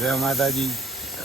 જય માતાજી,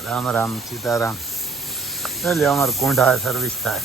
રામ રામ, સીતારામ. એટલે અમારે કોંઢા સર્વિસ થાય.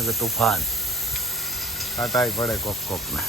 એટલે તુફાન. કાટાઈ પડે કોક કોકને.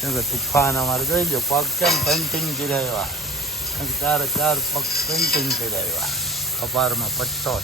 કેમ કે તુફાન અમારે જોઈ લો પગ કેમ પેન્ટિંગ કિરાવ્યા ચાર ચાર પગ પેન્ટિંગ કરાવ્યા કપારમાં પટ્ટો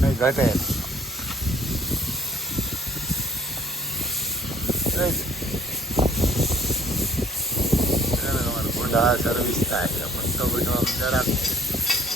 કંઈ ઘટે કોંઢા સર્વિસ થાય એટલે પટ્ટો બીજો આમ જરાક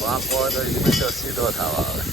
વાંકો તો એ સીધો થવા આવે.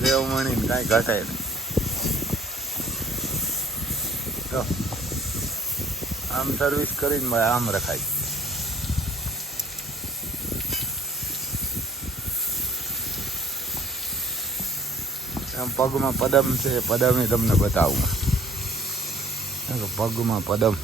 દેવ મણી ને કાંઈ ઘટે નહીં. તો આમ સર્વિસ કરીને ભાઈ આમ રખાય. આમ પગમાં પદમ છે પદમ તમને બતાવું. પગમાં પદમ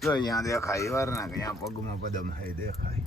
જો અહીંયા દેખાય વાર ના કે અહીંયા પગમાં પદમ હે દેખાય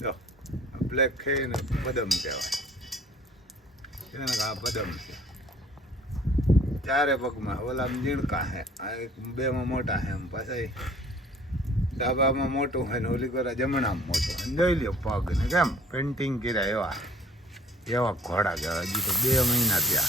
જો બ્લેક છે ને પદમ કહેવાય એને આ પદમ છે ચારે પગમાં ઓલા જીણકા હે આ એક બેમાં મોટા હે એમ પાછા ડાબામાં મોટું હોય ને ઓલી કોરા જમણામાં મોટું હોય. લઈ લ્યો પગ ને કેમ પેન્ટિંગ કર્યા એવા. એવા ઘોડા કહેવાય હજી તો બે મહિના થયા.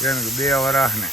કેમ કે બે વરાહ ને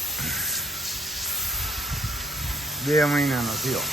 બે મહિનાનો થયો.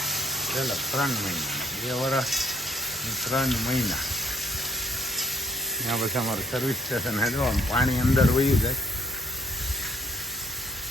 પેલા ત્રણ મહિના. બે વરસ ત્રણ મહિના. ત્યાં પછી અમારું સર્વિસ સ્ટેશન હે જો, આમ પાણી અંદર વહી જાય.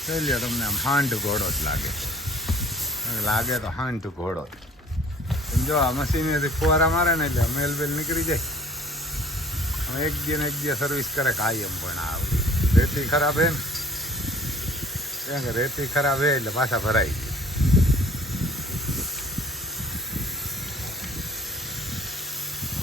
જોઈ લ્યો તમને આમ હાંડ ઘોડો જ લાગે લાગે તો હાંડ ઘોડો. સમજો આ મશીનેથી ફુવારા મારે ને એટલે મેલ બેલ નીકળી જાય. એક દી ને એક દી સર્વિસ કરે કાયમ પણ આ રેતી ખરાબ હે ને? કેમ કે રેતી ખરાબ હે એટલે પાછા ભરાઈ જાય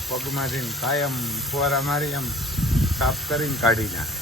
પગમાંથી કાયમ ફુવારા મારી એમ સાફ કરીને કાઢી નાખે.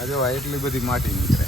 આ જો એટલી બધી માટી નીકળે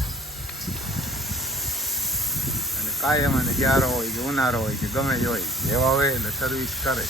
અને કાયમ અને ક્યારો હોય કે ઉનાળો હોય કે ગમે હોય, જેવા હોય એટલે સર્વિસ કરે.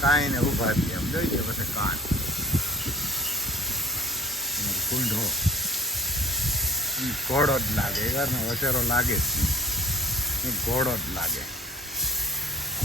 કાંઈ ને ઊભા થયા એમ. જોઈ દે પછી કાન. કુંઢો. ઘોડો જ લાગે. એ વારનો વસેરો લાગે જ નહીં. ઘોડો જ લાગે.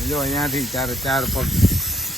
જો અહીંયાથી ચાર ચાર પગ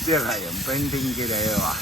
દેખાય એમ પેન્ટિંગ કર્યા એવા.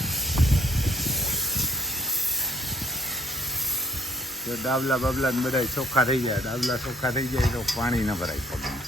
જો ડાબલા બાબલા ને બધા ચોખ્ખા થઈ ગયા. ડાબલા ચોખ્ખા થઈ જાય તો પાણી ન ભરાય પગમાં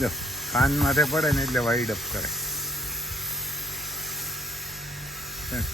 જો, કાન માથે પડે ને એટલે વાઈડ અપ કરે.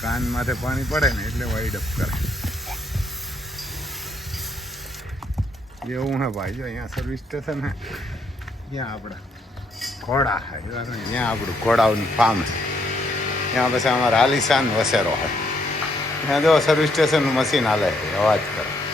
કાન માથે પાણી પડે ને એટલે વાઈડ અપ કરે. એવું હે ભાઈ, જો અહીંયા સર્વિસ સ્ટેશન હે. ત્યાં આપણા ઘોડા હે. ત્યાં આપણું ઘોડાઓનું ફાર્મ છે ત્યાં પછી અમારા આલિશાન વસેરો હોય ત્યાં જો સર્વિસ સ્ટેશનનું મશીન હાલે છે, અવાજ કરે.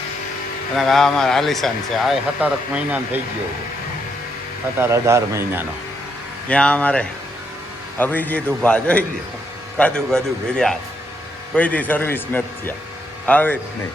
અને આ અમારા આલિશાન છે, આ સતારક મહિનાનો થઈ ગયો છે. સત્તર અઢાર મહિનાનો. ત્યાં અમારે અભિજીત ઊભા જોઈ ગયો કાદુ કાદુ ભર્યા છે. કોઈ દી સર્વિસ નથી આવે જ નહીં.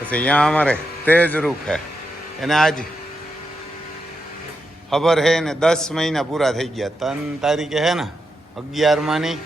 પછી અહીંયા અમારે તેજ રૂપ છે. એને આજ ખબર હે ને, દસ મહિના પૂરા થઈ ગયા. ત્રણ તારીખે હે ને અગિયારમાંની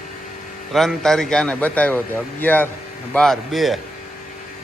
ત્રણ તારીખે આને બતાવ્યો હતો, અગિયાર બાર, બે.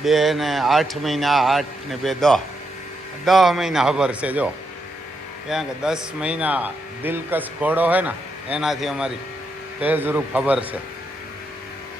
બે ને આઠ મહિના, આઠ ને બે, દહ. દહ મહિના ખબર છે, જો. ત્યાં કે દસ મહિના દિલકશ ઘોડો હોય ને, એનાથી અમારી તેજ રૂપ ખબર છે.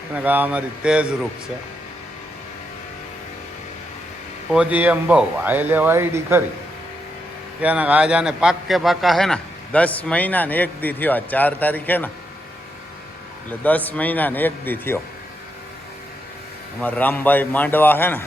એને આ અમારી તેજ રૂપ છે. ફોજી એમ બહુ આયલે આઈડી ખરી. ત્યાં આજ આને પાકે પાકા હે ને, દસ મહિના ને એક દી થયો, આ ચાર તારીખ ને. એટલે દસ મહિના ને એક દી થયો. અમારા રામભાઈ માંડવા હે ને,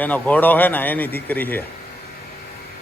એનો ઘોડો હે ને, એની દીકરી છે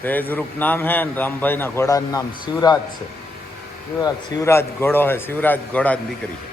તેજરૂપ નામ હે ને, રામભાઈના ઘોડાનું નામ શિવરાજ છે. શિવરાજ શિવરાજ ઘોડો હે, શિવરાજ ઘોડાની દીકરી છે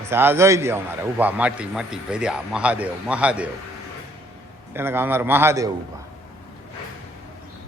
પછી આ જોઈ દે અમારે, ઊભા, માટી માટી ભર્યા, મહાદેવ મહાદેવ. એને કે અમારે મહાદેવ ઊભા.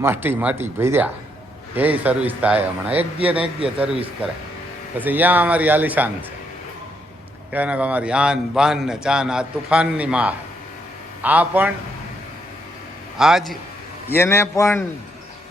માટી માટી ભર્યા. એ સર્વિસ થાય હમણાં. એક દી ને એક દિવસ સર્વિસ કરે. પછી અહીંયા અમારી આલિશાન છે. કહેવાય કે અમારી આન, બાન ને ચાન, આ તુફાનની માં આ પણ આજ એને પણ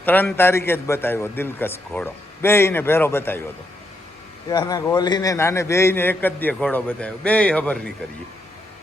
ત્રણ તારીખે જ બતાવ્યો, દિલકશ ઘોડો. બેયને ભેરો બતાવ્યો હતો. એને ઓલીને નાને બેયને એક જ દે ઘોડો બતાવ્યો. બે હબર નહીં કર્યું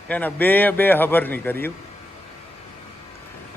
એને બે બે હબર નહીં કર્યું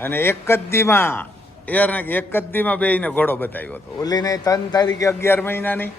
અને એક જ દીમાં એને એક જ દીમાં બેયને ઘોડો બતાવ્યો હતો. ઓલીને ત્રણ તારીખે અગિયાર મહિનાની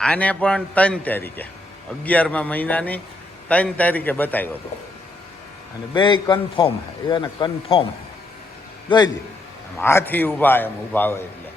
આને પણ ત્રણ તારીખે, અગિયારમા મહિનાની ત્રણ તારીખે બતાવ્યો હતો. અને બે કન્ફર્મ હે એને કન્ફર્મ જોઈ લે હાથી ઊભા, એમ ઊભા હોય એટલે.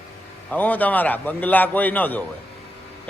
હું તમારા બંગલા કોઈ ન જોવે.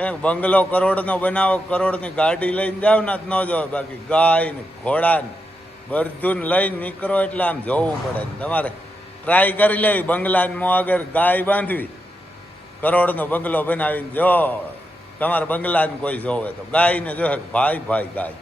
એ બંગલો કરોડનો બનાવો, કરોડની ગાડી લઈને જાવ ને ન જોવે. બાકી ગાય ને ઘોડા ને બધું લઈને નીકળો એટલે આમ જોવું પડે. તમારે ટ્રાય કરી લેવી બંગલાને મોં આગળ ગાય બાંધવી. કરોડનો બંગલો બનાવીને જો. તમારા બંગલાને કોઈ જોવે તો ગાયને જોવે ભાઈ ભાઈ ગાય.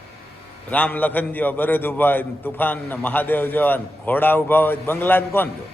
રામ લખન જેવા બરદ ઊભા હોય તુફાન ને મહાદેવ જેવા ઘોડા ઊભા હોય બંગલાને કોણ જો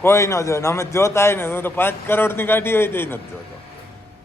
કોઈ ન જો અમે જોતા ને, હું તો પાંચ કરોડની ગાડી હોય તો નથી જોતો.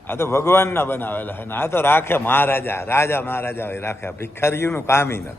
આ તો ભગવાનના બનાવેલા હોય ને, આ તો રાખે મહારાજા. રાજા મહારાજા હોય, રાખે. ભિખારીઓનું કામ નથી.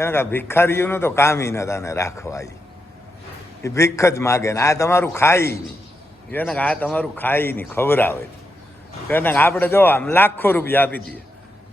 એને કહે, ભિખારીઓનું તો કામ નથી આને રાખવા એ ભીખ જ માગે ને. આ તમારું ખાઈ નહીં. એને કહે, આ તમારું ખાઈ નહીં. ખવડાવે એને કે આપણે જો આમ લાખો રૂપિયા આપી દઈએ.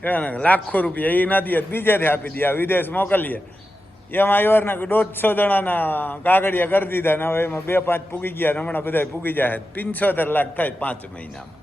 કે લાખો રૂપિયા એ ના તો બીજેથી આપી દઈએ વિદેશ મોકલીએ. એમાં એવારના ને દોઢસો જણાના કાગળિયા કરી દીધા ને હવે એમાં બે પાંચ પૂગી ગયા હમણાં બધા પૂગી જાય પિંચોતેર લાખ થાય પાંચ મહિનામાં.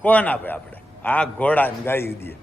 કોણ આપે આપણે? આ ઘોડાને ગાયું દઈએ.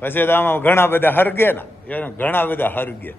પછી તો આમાં ઘણા બધા હરગે ને. એને ઘણા બધા હરગે.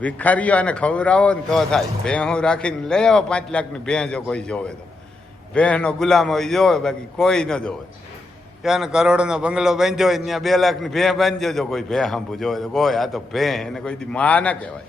ભિખારીઓ અને ખવડાવો ને તો થાય. ભેહું રાખીને લઈ આવો પાંચ લાખની ભેં જો કોઈ જોવે તો. ભેંનો ગુલામ હોય જોવે, બાકી કોઈ ન જોવે. ત્યાં કરોડનો બંગલો બાંધ્યો હોય ત્યાં બે લાખની ભેં બાંધ્યો જો કોઈ ભેં સાંભું જો કોઈ, આ તો ભે, એને કોઈ દી માં ના કહેવાય.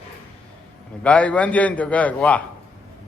ગાય બાંધ્યો ને તો કહે વાહ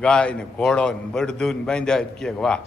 ગાય ને ઘોડો ને બળદું ને બાંધ્યા કે વાહ,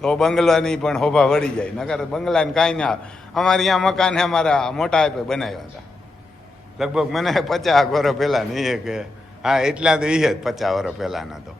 તો બંગલાની પણ હોભા વળી જાય. નકર બંગલાને કાંઈ ના અમારે અહીંયા મકાન હે, અમારા મોટા આપે બનાવ્યા હતા. લગભગ મને પચાસ વર્ષ પહેલાં નહીં એ કે, હા, એટલા તો એ જ પચાસ વર્ષ પહેલાંના તો.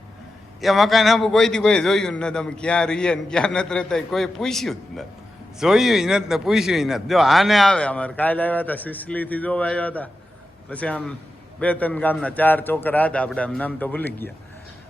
એ મકાન આવું કોઈથી કોઈ જોયું જ નથી. તમે ક્યાં રહીએ ને ક્યાં નથી રહેતા કોઈ પૂછ્યું જ નથી. જોયું નથી ને પૂછ્યું નથી. જો આને આવે, અમારે કાલે આવ્યા હતા, સિસલીથી જોવા આવ્યા હતા. પછી આમ બે ત્રણ ગામના ચાર છોકરા હતા આપણે, આમ નામ તો ભૂલી ગયા.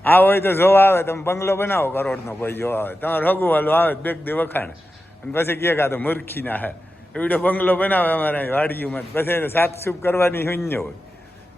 આ હોય તો જોવા આવે, તમે બંગલો બનાવો કરોડનો કોઈ જોવા આવે. તમારે હગુવાલો આવે બેગ દી વખાણ. અને પછી કહે કાં તો મૂર્ખીના હે. એવડો બંગલો બનાવે અમારે અહીં વાડીયુંમાં. પછી એને સાફસૂફ કરવાની શૂન્ય હોય.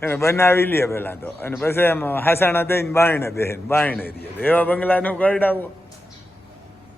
એને બનાવી લે પહેલાં તો. અને પછી એમ હાસાણા દઈને બાયણે બેહે ને બાયણે રહીએ એવા બંગલાનું કરડાવો.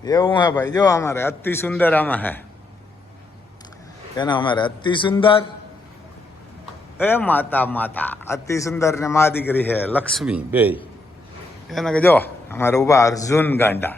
એવું હે ભાઈ, જો અમારે અતિ સુંદર આમાં હે. એના અમારે અતિ સુંદર. એ માતા માતા, અતિ સુંદર ને મા દીકરી હે લક્ષ્મી, બે. એને કે જો, અમારે ઊભા અર્જુન ગાંડા.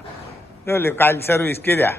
જો લ્યો, કાલ સર્વિસ કર્યા.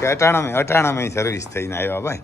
કે અટાણામાં અટાણામાં સર્વિસ થઈને આવ્યા ભાઈ.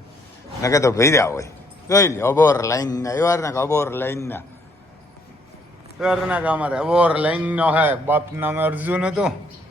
નકે તો ભર્યા હોય. જોઈ લે અબોર લાઈનના એવા ને અબોર લાઈનના એવા ના કે અમારે અબોર લાઈનનો હે, બાપનું નામ અર્જુન હતું.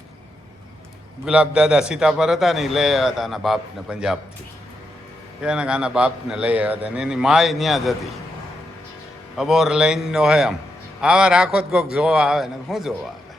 ગુલાબ દાદા સીતાપર હતા ને એ લઈ આવ્યા હતા આના બાપને પંજાબથી. એને આના બાપને લઈ આવ્યા હતા ને એની માય ત્યાં જ હતી. અબોર લઈને હોય આમ આવા રાખો જ કોઈક જોવા આવે ને શું જોવા આવે?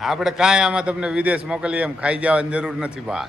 આપણે કાંઈ આમાં તમને વિદેશ મોકલીએ એમ ખાઈ જવાની જરૂર નથી બહાર.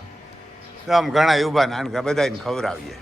તો આમ ઘણા ઊભા નાનકા બધાને ખવડાવીએ.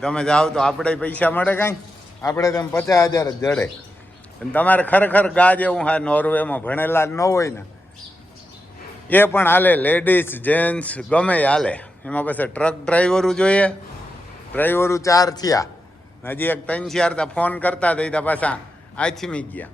તમે જાઓ તો આપણે પૈસા મળે કાંઈ? આપણે તમે પચાસ હજાર જ જડે. અને તમારે ખરેખર ગા જેવું હા નોર્વેમાં ભણેલા ન હોય ને એ પણ હાલે લેડીઝ જેન્ટ્સ ગમે હાલે. એમાં પછી ટ્રક ડ્રાઈવરો જોઈએ. ડ્રાઈવરો ચાર થયા. હજી એક ત્રણ ચાર ફોન કરતા હતા તો પાછા આથમી ગયા.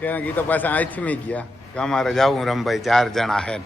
કે એ તો પાછા આથમી ગયા. કે અમારે જવું રમભાઈ ચાર જણા હે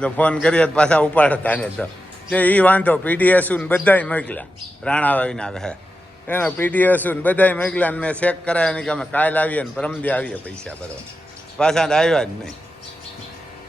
તો ફોન કરીએ પાછા ઉપાડતા ને તો. જે એ વાંધો પીડીએસુ ને બધાય મોકલ્યા. રાણાવાઈના હે. એનો પીડીએસુ ને બધાય મોકલ્યા ને મેં ચેક કરાયા નહીં કે અમે કાલ આવીએ ને પરમદી આવીએ પૈસા ભરવા. પાછા આવ્યા જ નહીં.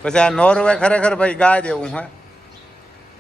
પછી આ નોર્વે ખરેખર ભાઈ ગા જેવું હે.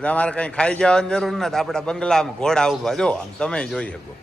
તમારે કંઈ ખાઈ જવાની જરૂર નથી. આપણા બંગલામાં ઘોડા ઊભા. જો, આમ તમે જોઈ શકો.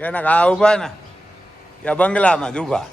એના આ ઊભા ને, એ બંગલામાં જ ઊભા.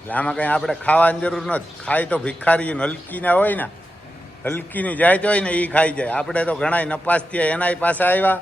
એટલે આમાં કંઈ આપણે ખાવાની જરૂર નથી. ખાય તો ભિખારી હલકીના હોય ને, હલકીની જાત હોય ને એ ખાઈ જાય. આપણે તો ઘણાય નપાસ થયા એનાય પાસે આવ્યા.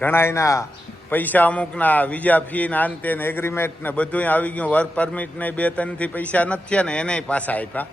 ઘણાયના પૈસા અમુકના વિઝા ફી ને અંતે ને એગ્રીમેન્ટ ને બધું આવી ગયું. વર્ક પરમિટ ને બે ત્રણથી પૈસા નથી થયા ને એને પાછા આપ્યા.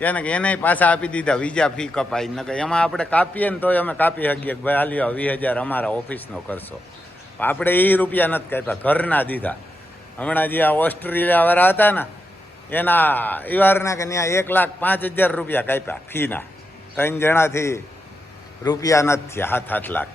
એને કે એને પાછા આપી દીધા બીજા ફી કપાઈ. ન એમાં આપણે કાપીએ ને તોય અમે કાપી શકીએ કે ભાઈ, હાલ્યો વીસ હજાર અમારા ઓફિસનો કરશો આપણે એ રૂપિયા નથી કાપ્યા, ઘરના દીધા. હમણાં જે આ ઓસ્ટ્રેલિયા વાળા હતા ને, એના ઈવારના કે ત્યાં એક લાખ પાંચ હજાર રૂપિયા કાપ્યા ફીના. ત્રણ જણાથી રૂપિયા નથી થયા હાથ હાથ લાખ.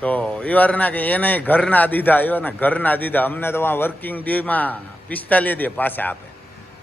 તો ઈવારના કે એને ઘરના દીધા એવાના ઘરના દીધા. અમને તો વર્કિંગ ડેમાં પિસ્તાલીસ દે પાછા આપે.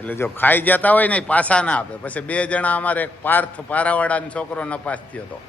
એટલે જો ખાઈ જતા હોય ને એ પાછા ના આપે. પછી બે જણા અમારે એક પાર્થ પારાવાળાનો છોકરો નપાસ થયો હતો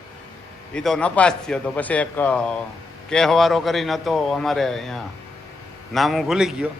એ તો નપાસ થયો તો. પછી એક કહેવારો કરીને હતો અમારે અહીંયા નામ ભૂલી ગયો.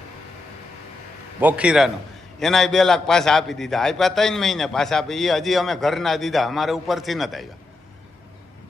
બોખીરાનો. એના બે લાખ પાછા આપી દીધા. આપ્યા ત્રણ મહિને પાછા આપી. એ હજી અમે ઘરના દીધા. અમારે ઉપરથી નથી આવ્યા.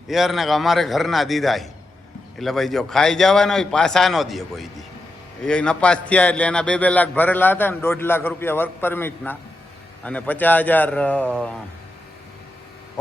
યારને કે અમારે ઘરના દીધા. એટલે ભાઈ જો ખાઈ જવાનો પાછા ન દે કોઈ દી. એ નપાસ થયા એટલે એના બે બે લાખ ભરેલા હતા ને દોઢ લાખ રૂપિયા વર્ક પરમિટના અને પચાસ હજાર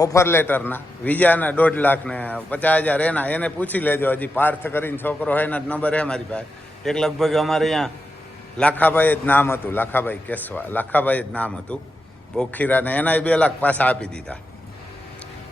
ઓફર લેટરના વિઝાના દોઢ લાખ ને પચાસ હજાર એના. એને પૂછી લેજો, હજી પાર્થ કરીને છોકરો હોય એના જ નંબર હે મારી પાસે. એક લગભગ અમારે અહીંયા લાખાભાઈ જ નામ હતું, લાખાભાઈ કેશવા લાખાભાઈ જ નામ હતું. બોખીરાને એનાય બે લાખ પાછા આપી દીધા.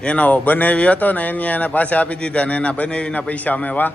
એનો બનેવી હતો ને એની એને પાછા આપી દીધા ને એના બનેવીના પૈસા અમે વા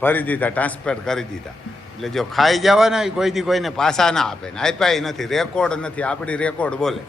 ભરી દીધા ટ્રાન્સફર કરી દીધા. એટલે જો ખાઈ જવાના હોય કોઈ દી કોઈને પાસા ના આપે. ને આપ્યા નથી રેકોર્ડ નથી, આપણી રેકોર્ડ બોલે.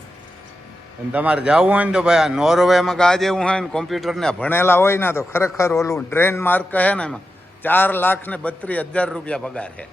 અને તમારે જવું હોય ને તો ભાઈ આ નોર્વેમાં આજે હું હોય ને કોમ્પ્યુટરને ભણેલા હોય ને તો ખરેખર ઓલું ડ્રેન માર્ક કહે ને એમાં, ચાર લાખ ને બત્રીસ હજાર રૂપિયા પગાર છે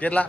કેટલા?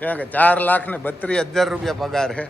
કે ચાર લાખ ને બત્રીસ હજાર રૂપિયા પગાર છે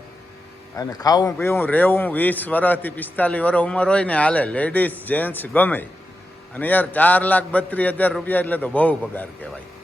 અને ખાવું, પીવું, રહેવું, વીસ વર્ષથી પિસ્તાલીસ વર્ષ ઉંમર હોય ને હાલે લેડીઝ જેન્ટ્સ ગમે. અને યાર ચાર લાખ બત્રીસ હજાર રૂપિયા એટલે તો બહુ પગાર કહેવાય.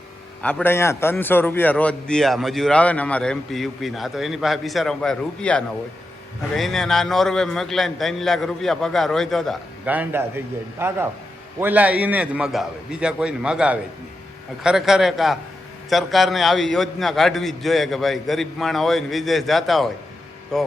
આપણે અહીંયા ત્રણસો રૂપિયા રોજ દિયા મજૂર આવે ને અમારે એમપી યુપીના તો એની પાસે બિચારા પાસે રૂપિયા ન હોય. હવે એને આ નોર્વે મોકલાઈને ત્રણ લાખ રૂપિયા પગાર હોય તો હતા ગાંડા થઈ જાય કાકા, ઓલા એને જ મગાવે, બીજા કોઈને મગાવે જ નહીં. ખરેખર એક આ સરકારને આવી યોજના કાઢવી જ જોઈએ કે ભાઈ ગરીબ માણસ હોય ને વિદેશ જતા હોય, તો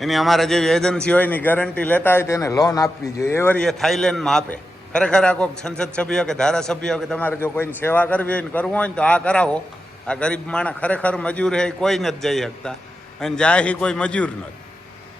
એની અમારા જેવી એજન્સી હોય એની ગેરંટી લેતા હોય તેને લોન આપવી જોઈએ. એવરી એ થાઈલેન્ડમાં આપે. ખરેખર આ કોઈક સંસદ સભ્ય કે ધારાસભ્ય કે તમારે જો કોઈની સેવા કરવી હોય ને કરવું હોય ને તો આ કરાવો. આ ગરીબ માણસ ખરેખર મજૂર હે કોઈ નથી જઈ શકતા. અને જાય કોઈ મજૂર નથી.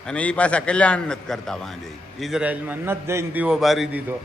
અને એ પાછા કલ્યાણ નથી કરતા વાં જઈ ઇઝરાયલમાં નથી જઈને દીવો બારી દીધો.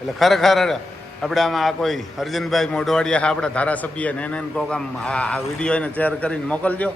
એટલે ખરેખર આપણે આમાં આ કોઈ અર્જુનભાઈ મોઢવાડિયા આપણા ધારાસભ્ય ને એને કોક આમ આ આ વીડિયો એને શેર કરીને મોકલજો.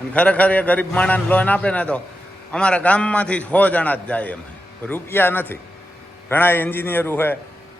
અને ખરેખર એ ગરીબ માણસને લોન આપે ને તો અમારા ગામમાંથી સો જણા જ જાય એમ. રૂપિયા નથી. ઘણા એન્જિનિયરો હોય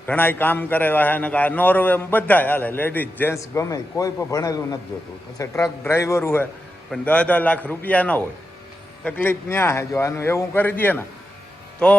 ઘણા કામ કરે હોય ને આ નોર્વે બધા હાલે. લેડીઝ જેન્ટ્સ ગમે કોઈ પણ ભણેલું નથી જોતું. પછી ટ્રક ડ્રાઈવર હોય પણ દસ દસ લાખ રૂપિયા ન હોય. તકલીફ ન્યા હે જો આનું એવું કરી દઈએ ને તો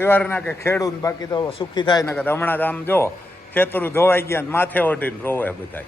એવારના કે ખેડૂત બાકી તો સુખી થાય ને કે હમણાં આમ જો ખેતરું ધોવાઈ ગયા ને માથે ઓઢીને રોવે બધા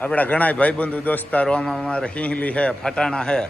આપણા ઘણા ભાઈબંધુ દોસ્તારો આમાં અમારે હિંગલી હે ફટાણા અ,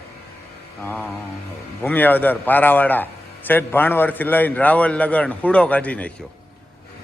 ભૂમિયાવદર પારાવાડા શેઠ ભાણવરથી લઈને રાવલ લગન હુડો કાઢી નાખ્યો.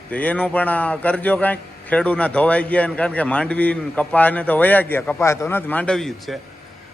તો એનું પણ કરજો કાંઈક. ખેડૂના ધોવાઈ ગયા ને કારણ કે માંડવી કપાસને તો વયા ગયા. કપાસ તો નથી, માંડવ્યું જ છે.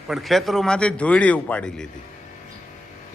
પણ ખેતરોમાંથી ધૂળી ઉપાડી લીધી.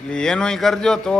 એટલે એનું કરજો તો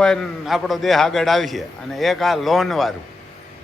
આપણો દેહ આગળ આવશે અને એક આ લોનવાળું.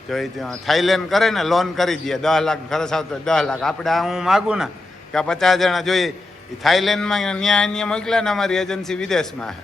જો એ થાઈલેન્ડ કરે ને, લોન કરી દે. દસ લાખ ખર્ચ આવતો દસ લાખ. આપણે આ હું માગું ને, કે આ પચાસ જણા જોઈએ. એ થાઈલેન્ડમાં ન્યાય અહીંયા મોકલ્યા ને અમારી એજન્સી વિદેશમાં.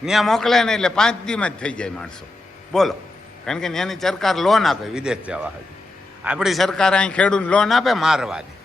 ત્યાં મોકલે ને એટલે પાંચ દીમાં જ થઈ જાય માણસો. બોલો. કારણ કે ત્યાંની સરકાર લોન આપે વિદેશ જવા હતી આપણી સરકાર અહીં ખેડૂત લોન આપે મારવાની.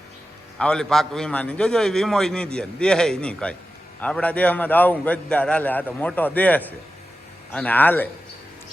આ ઓલી પાક વીમાની. જોજો, એ વીમો નહીં દે દેહ નહીં કાંઈ. આપણા દેહમાં તો આવું ગજદાર હાલે, આ તો મોટો દેહ છે. અને હાલે.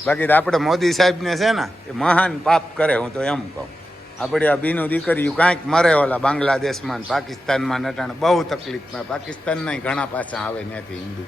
બાકી આપણે મોદી સાહેબને છે ને, એ મહાન પાપ કરે, હું તો એમ કહું. આપણી આ બીનું દીકરીયું કાંઈક મરે ઓલા બાંગ્લાદેશમાં પાકિસ્તાનમાં નટાણે, બહુ તકલીફમાં. પાકિસ્તાનના ઘણા પાછા આવે ત્યાંથી હિન્દુ.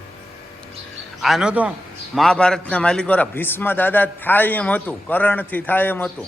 આનું તો મહાભારતના માલિકોરા ભીષ્મ દાદા થાય એમ હતું, કરણથી થાય એમ હતું,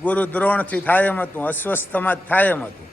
ગુરુ દ્રોણથી થાય એમ હતું, અસ્વસ્થમાં જ થાય એમ હતું.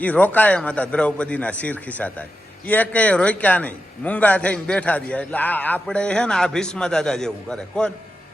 એ રોકાય એમ હતા દ્રૌપદીના શિર ખિસ્સાતા એ એકે રોક્યા નહીં. મૂંગા થઈને બેઠા દયા એટલે આ આપણે છે ને આ ભીષ્મ દાદા જેવું કરે. કોણ?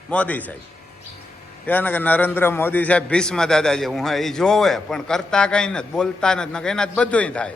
મોદી સાહેબ. એને કે નરેન્દ્ર મોદી સાહેબ ભીષ્મ દાદા જેવું. હા એ જોવે, પણ કરતા કંઈ નથી, બોલતા નથી. એના બધું થાય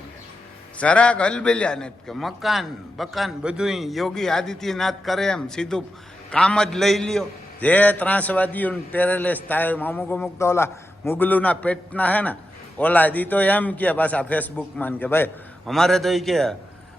જરાક હલબેલ્યા ને કે મકાન, બકાન બધું યોગી આદિત્યનાથ કરે એમ સીધું કામ જ લઈ લ્યો. જે ત્રાસવાદીઓને પેરેલેસ થાય અમુક અમુક તો ઓલા મુગલુના પેટના હે ને, ઓલા દી તો એમ કે પાછા ફેસબુકમાં કે ભાઈ, અમારે તો એ કે,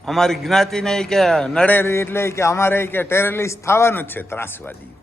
અમારી જ્ઞાતિને એ કે નડેરી એટલે કે અમારે કે ટેરેલિસ્ટ થવાનું જ છે ત્રાસવાદી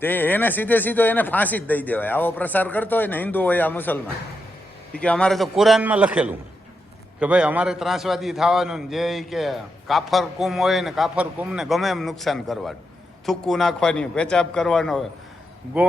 તે એને સીધે સીધો એને ફાંસી જ દઈ દેવાય. આવો પ્રસાર કરતો હોય ને હિન્દુ હોય આ મુસલમાન. કે અમારે તો કુરાનમાં લખેલું. કે ભાઈ, અમારે ત્રાસવાદી થવાનું જે કે કાફર કુમ હોય ને કાફર કુમને ગમે એમ નુકસાન કરવાનું. થૂકવું નાખવાની પેચાબ કરવાનો, ગો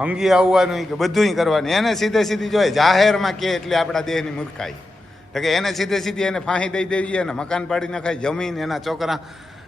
હંગી આવવાનું કે બધું કરવાનું. એને સીધે સીધી જોઈએ જાહેરમાં કે એટલે આપણા દેહની મૂર્ખાઈ. તો કે એને સીધે સીધી એને ફાંસી દઈ દેવી અને મકાન પાડી નખાય, જમીન, એના છોકરા,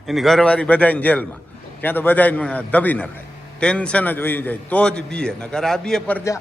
એની ઘરવાળી બધાને જેલમાં. ત્યાં તો બધા દબી નખાય. ટેન્શન જ વહી જાય. તો જ બીએ. નકર આ બીએ પરજા.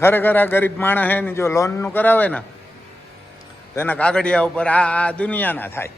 ખરેખર આ ગરીબ માણસ હે ને જો લોનનું કરાવે ને તો એના કાગડિયા ઉપર આ આ દુનિયાના થાય.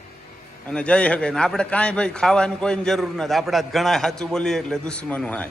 અને જઈ શકે ને આપણે કાંઈ ભાઈ ખાવાની કોઈની જરૂર નથી. આપણા જ ઘણા સાચું બોલીએ એટલે દુશ્મનું હાય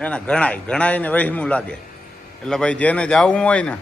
એના ઘણાય, ઘણાયને વહેમું લાગે. એટલે ભાઈ જેને જવું હોય ને,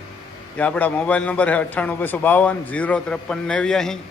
એ આપણા મોબાઈલ નંબર છે અઠ્ઠાણું બસો બાવન, ઝીરો ત્રેપન નેવ્યાસી.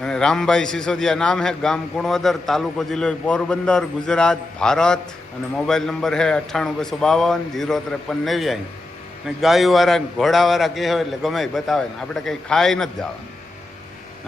અને રામભાઈ સિસોદિયા નામ છે ગામ કુણવદર, તાલુકો જિલ્લો પોરબંદર, ગુજરાત, ભારત. અને મોબાઈલ નંબર છે અઠ્ઠાણું બસો બાવન, ઝીરો ત્રેપન નેવ્યાસી. ને ગાયુવાળા ઘોડાવાળા કહે એટલે ગમે બતાવે ને. આપણે કંઈ ખાઈ નથી જવાનું.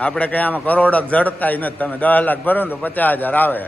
આપણે કંઈ આમાં કરોડો જડતાય નથી. તમે દસ લાખ ભરો ને તો પચાસ હજાર આવે.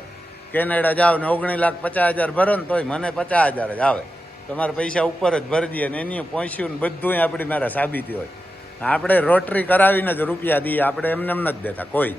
કેનેડા જાઓ ને ઓગણીસ લાખ પચાસ હજાર ભરો ને તોય મને પચાસ હજાર જ આવે. તમારે પૈસા ઉપર જ ભરી દઈએ ને એની પહોંચ્યું ને બધું આપણી મારા સાબિતી હોય. આપણે રોટરી કરાવીને જ રૂપિયા દઈએ. આપણે એમને એમ નથી દેતા કોઈ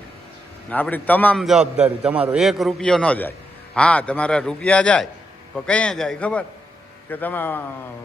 ને આપણી તમામ જવાબદારી તમારો એક રૂપિયો ન જાય. હા, તમારા રૂપિયા જાય તો કઈ જાય ખબર? કે તમે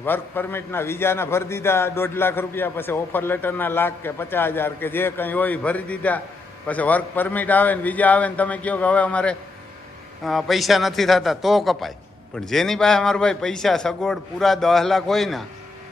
વર્ક પરમિટના વિઝાના ભરી દીધા દોઢ લાખ રૂપિયા, પછી ઓફર લેટરના લાખ કે પચાસ હજાર કે જે કંઈ હોય ભરી દીધા. પછી વર્ક પરમિટ આવે ને વિઝા આવે ને તમે કહો કે હવે અમારે પૈસા નથી થતા, તો કપાય. પણ જેની પાસે અમારો ભાઈ પૈસા સગવડ પૂરા દસ લાખ હોય ને,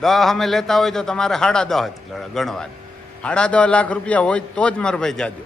દસ અમે લેતા હોય તો તમારે સાડા દસ ગણવાના. સાડા દસ લાખ રૂપિયા હોય તો જ મારો ભાઈ જાજો.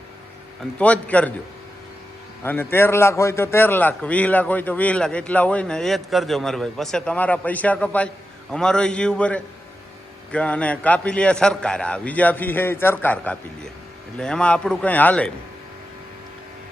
અને તો જ કરજો. અને તેર લાખ હોય તો તેર લાખ, વીસ લાખ હોય તો વીસ લાખ, એટલા હોય ને એ જ કરજો મારા ભાઈ. પછી તમારા પૈસા કપાય, અમારો જીવ ભરે કે અને કાપી લે સરકાર, આ બીજા ફી છે એ સરકાર કાપી લે. એટલે એમાં આપણું કંઈ હાલે નહીં.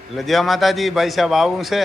એટલે જે માતાજી, ભાઈ સાહેબ આવું છે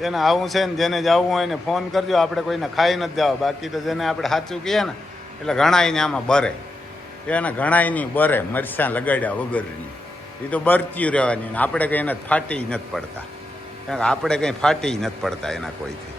એને આવું છે ને જેને જવું હોય ને ફોન કરજો, આપણે કોઈને ખાઈ નથી જવા. બાકી તો જેને આપણે સાચું કહીએ ને, એટલે ઘણાઈને આમાં બરે. એને નહીં બરે મરસાં લગાડ્યા વગરની. એ તો બરતી રહેવાની ને આપણે કંઈ એના ફાટી નથી પડતા. કારણ કે આપણે કંઈ ફાટી નથી પડતા એના કોઈથી.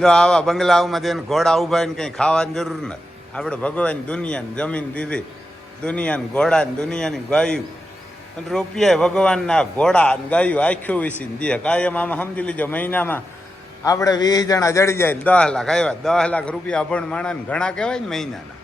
જો આવા બંગલાઓમાં તેને ઘોડા ઊભા ને કંઈ ખાવાની જરૂર નથી. આપણે ભગવાન દુનિયાને જમીન દીધી, દુનિયાને ઘોડા ને દુનિયાની ગાયું. અને રૂપિયા ભગવાનના ઘોડા અને ગાયું આખ્યું વિસીને દે. કાયમ આમાં સમજી લીજો મહિનામાં આપણે વીસ જણા જડી જાય દસ લાખ આવ્યા. દસ લાખ રૂપિયા અભણ માણાને ઘણા કહેવાય ને મહિનાના.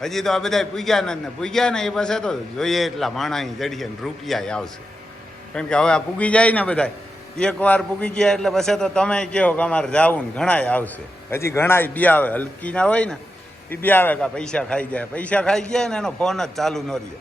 હજી તો આ બધા પૂગ્યા નથી ને પૂગ્યા ને એ પાસે તો જોઈએ એટલા માણા જડીએ ને રૂપિયા આવશે. કારણ કે હવે આ પૂગી જાય ને બધા એકવાર પૂગી ગયા એટલે પછી તો તમે કહો કે અમારે જાવું ને ઘણાય આવશે. હજી ઘણાય બી આવે, હલકી ના હોય ને, એ બી આવે કે પૈસા ખાઈ જાય. પૈસા ખાઈ ગયા ને એનો ફોન જ ચાલુ ન રહે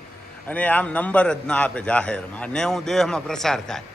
અને આમ નંબર જ ના આપે જાહેરમાં. ને હું દેહમાં પ્રસાર થાય.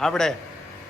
આપણે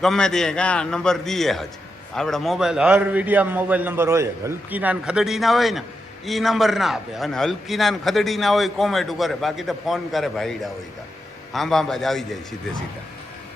ગમે તે કાં નંબર દઈએ હજ આપણે મોબાઈલ, હર વિડીયામાં મોબાઈલ નંબર હોય હલકીના ને ખદડીના હોય ને એ નંબર ના આપે. અને હલકીના ને ખદડીના હોય, કોમેન્ટું કરે બાકી તો ફોન કરે ભાઈડા હોય તો. આંબા આંબા જ આવી જાય સીધે સીધા.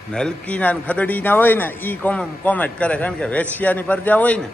ને હલકીના ને ખદડીના હોય ને એ કોમેન્ટ કરે. કારણ કે વેસિયાની પરજા હોય ને,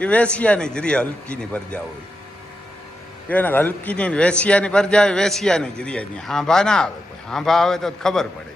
એ વેસિયાની જ રીએ હલકીની પરજા હોય. એને હલકીની વેસિયાની પરજા હોય વેસિયાની જ રીએની હાંભા ના આવે કોઈ. હાંભા આવે તો ખબર પડે.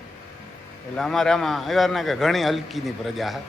એટલે અમારે આમાં આવ્યા ને કે ઘણી હલકીની પ્રજા હે.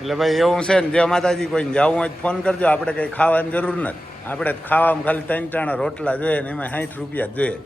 એટલે ભાઈ એવું છે ને, જે માતાજી કોઈને જવું હોય તો ફોન કરજો. આપણે કંઈ ખાવાની જરૂર નથી. આપણે ખાવામાં ખાલી ત્રણ ત્રણ રોટલા જોઈએ ને એમાં સાઠ રૂપિયા જોઈએ.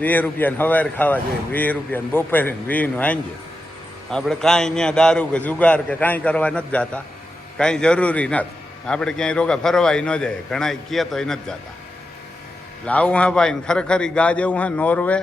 વીસ રૂપિયાને સવારે ખાવા જોઈએ, વીસ રૂપિયાને બપોરે ને વીસનું આંજે આપણે કાંઈ ત્યાં દારૂ કે જુગાર કે કાંઈ કરવા નથી જતા. કાંઈ જરૂરી નથી. આપણે ક્યાંય રોગા ફરવાય ન જાય. ઘણા કહે તોય નથી જતા. એટલે આવું હે ભાઈ ખરેખર ગા જેવું હે નોર્વે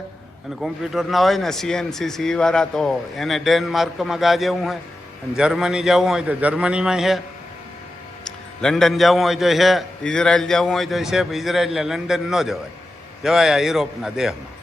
અને કોમ્પ્યુટર ના હોય ને સીએનસી સી વાળા તો એને ડેનમાર્કમાં ગા જેવું હે અને જર્મની જવું હોય તો જર્મનીમાં છે લંડન જવું હોય તો છે ઇઝરાયલ જવું હોય તો છે પણ ઇઝરાયલ લંડન ન જવાય. જવાય આ યુરોપના દેહમાં.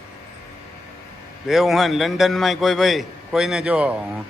એવું હોય ને લંડનમાં કોઈ ભાઈ, કોઈને જો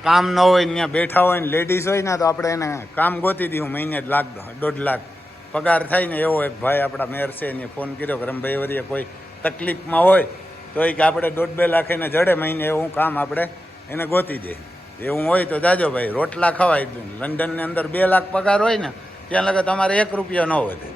કામ ન હોય ત્યાં બેઠા હોય ને લેડીઝ હોય ને, તો આપણે એને કામ ગોતી દઉં મહિને લાખ, દોઢ લાખ. પગાર થાય ને એવો એક ભાઈ આપણા મેર છે, એને ફોન કર્યો કે રમભાઈ વરીએ કોઈ તકલીફમાં હોય, તો એ કે આપણે દોઢ બે લાખ એને જડે, મહિને એવું કામ આપણે એને ગોતી દે એવું હોય તો જાજો ભાઈ, રોટલા ખવાય લંડનની અંદર બે લાખ પગાર હોય ને, ત્યાં લગે તમારે એક રૂપિયો ન વધે.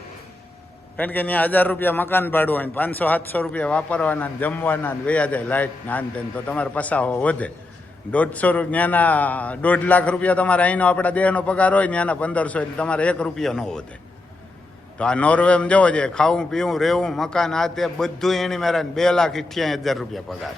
કારણ કે ત્યાં હજાર રૂપિયા મકાન ભાડું હોય ને, પાંચસો, સાતસો રૂપિયા વાપરવાના જમવાના ને, વયા જાય લાઇટ નાન તેન, તો તમારે પસાવો વધે. દોઢસો રૂપિયાના દોઢ લાખ રૂપિયા તમારે અહીંનો આપણા દેહનો પગાર હોય ત્યાંના પંદરસો એટલે તમારે એક રૂપિયો ન વધે. તો આ નોર્વેમાં જવો છે ખાવું, પીવું, રહેવું, મકાન, આ તે બધું એની મારા બે લાખ અઠ્યાસી હજાર રૂપિયા પગાર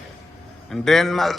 અને ડ્રેનમાં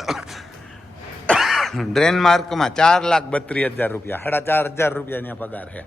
ડ્રેન માર્કમાં ચાર લાખ બત્રીસ હજાર રૂપિયા, સાડા ચાર હજાર રૂપિયાની પગાર છે.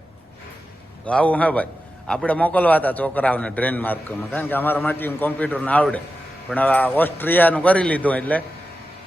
તો આવું હે ભાઈ. આપણે મોકલવા હતા છોકરાઓને ડ્રેન માર્કમાં, કારણ કે અમારા માટે કોમ્પ્યુટરને આવડે. પણ હવે આ ઓસ્ટ્રિયાનું કરી લીધું એટલે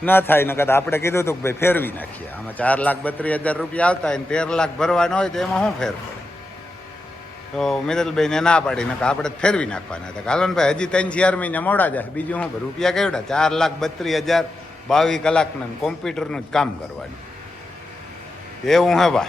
ન થાય ને કદાચ આપણે કીધું હતું કે ભાઈ ફેરવી નાખીએ. આમાં ચાર લાખ બત્રીસ હજાર રૂપિયા આવતા હોય ને તેર લાખ ભરવાનો હોય તો એમાં શું ફેર પડે? તો મિતલભાઈને ના પાડી ને આપણે ફેરવી નાખવાના હતા. કાલો ભાઈ, હજી ત્રણ ચાર મહિને મોડા જાય, બીજું શું રૂપિયા કેવડા? ચાર લાખ બત્રીસ હજાર બાવીસ કલાકના કોમ્પ્યુટરનું જ કામ કરવાનું. એવું હે ભાઈ.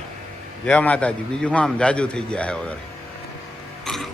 જય માતાજી. બીજું હું આમ જાજુ થઈ ગયા હે ઓલરેડી